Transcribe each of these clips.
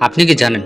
আপনি কি জানেন,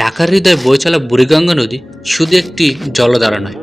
ঢাকার হৃদয়ে বয়ে চলা বুড়িগঙ্গা নদী শুধু একটি জলধারা নয়,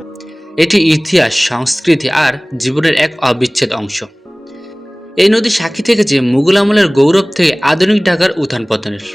এটি ইতিহাস, সংস্কৃতি আর জীবনের এক অবিচ্ছেদ অংশ। এই নদী সাক্ষী থেকেছে মুঘল আমলের গৌরব থেকে আধুনিক ঢাকার উত্থান পতনের।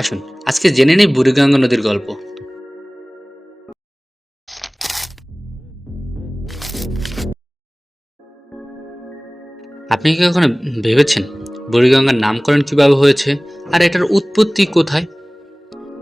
আসুন, আজকে জেনে নেই বুড়িগঙ্গা নদীর গল্প। আপনি কি কখনো ভেবেছেন বুড়িগঙ্গার নামকরণ কীভাবে হয়েছে আর এটার উৎপত্তি কোথায়?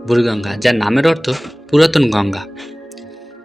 বুড়িগঙ্গা, যার নামের অর্থ পুরাতন গঙ্গা।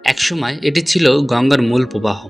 একসময় এটি ছিল গঙ্গার মূল প্রবাহ।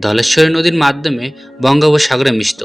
ধলেশ্বরী নদীর মাধ্যমে বঙ্গোপসাগরে মিশত।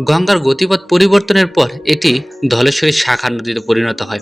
গঙ্গার গতিপথ পরিবর্তনের পর এটি ধলেশ্বরী শাখা নদীতে পরিণত হয়।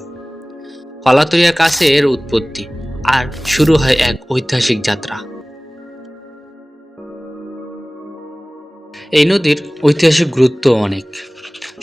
কলাতরিয়ার কাছে এর উৎপত্তি আর শুরু হয় এক ঐতিহাসিক যাত্রা। এই নদীর ঐতিহাসিক গুরুত্ব অনেক।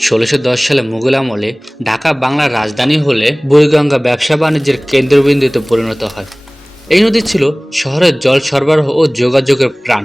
ষোলোশো দশ সালে মুঘল আমলে ঢাকা বাংলার রাজধানী হলে বুড়িগঙ্গা ব্যবসা বাণিজ্যের কেন্দ্রবিন্দুতে পরিণত হয়। এই নদী ছিল শহরের জল সরবরাহ ও যোগাযোগের প্রাণ।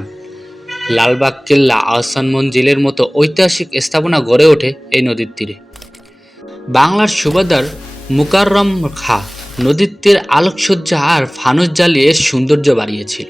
লালবাগ, কেল্লা, আহসান মঞ্জিলের মতো ঐতিহাসিক স্থাপনা গড়ে ওঠে এই নদীর তীরে। বাংলার সুবাদার মুকাররম খা নদীর তীর আলোকসজ্জা আর ফানুস জ্বালিয়ে সৌন্দর্য বাড়িয়েছিল।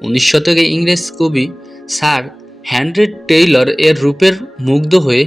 উনিশ শতকে ইংরেজ কবি স্যার হ্যানরি টেইলর এর রূপের মুগ্ধ হয়ে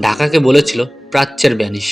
ঢাকাকে বলেছিল প্রাচ্যের ব্যানিশ।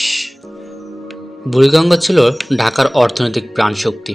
বুড়িগঙ্গা ছিল ঢাকার অর্থনৈতিক প্রাণশক্তি।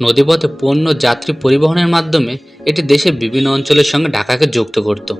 নদীপথে পণ্য যাত্রী পরিবহনের মাধ্যমে এটি দেশের বিভিন্ন অঞ্চলের সঙ্গে ঢাকাকে যুক্ত করত।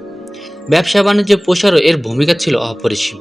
ব্যবসা বাণিজ্যের প্রসারও এর ভূমিকা ছিল অপরিসীম।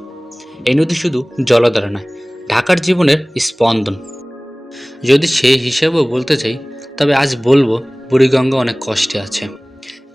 এই নদী শুধু জলধারা নয়, ঢাকার জীবনের স্পন্দন। যদি সেই হিসেবেও বলতে চাই, তবে আজ বলব বুড়িগঙ্গা অনেক কষ্টে আছে।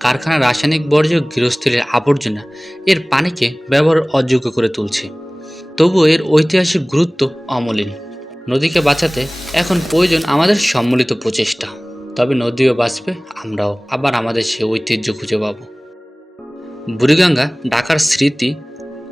কারখানার রাসায়নিক বর্জ্য গৃহস্থলীর আবর্জনা এর পানিকে ব্যবহার অযোগ্য করে তুলছে। তবুও এর ঐতিহাসিক গুরুত্ব অমলিন। নদীকে বাঁচাতে এখন প্রয়োজন আমাদের সম্মিলিত প্রচেষ্টা। তবে নদীও বাঁচবে, আমরাও আবার আমাদের সে ঐতিহ্য খুঁজে পাবো। বুড়িগঙ্গা ঢাকার স্মৃতি,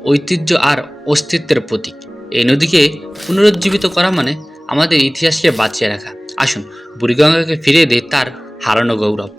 ঐতিহ্য আর অস্তিত্বের প্রতীক। এই নদীকে পুনরুজ্জীবিত করা মানে আমাদের ইতিহাসকে বাঁচিয়ে রাখা। আসুন বুড়িগঙ্গাকে ফিরিয়ে দিই তার হারানো গৌরব।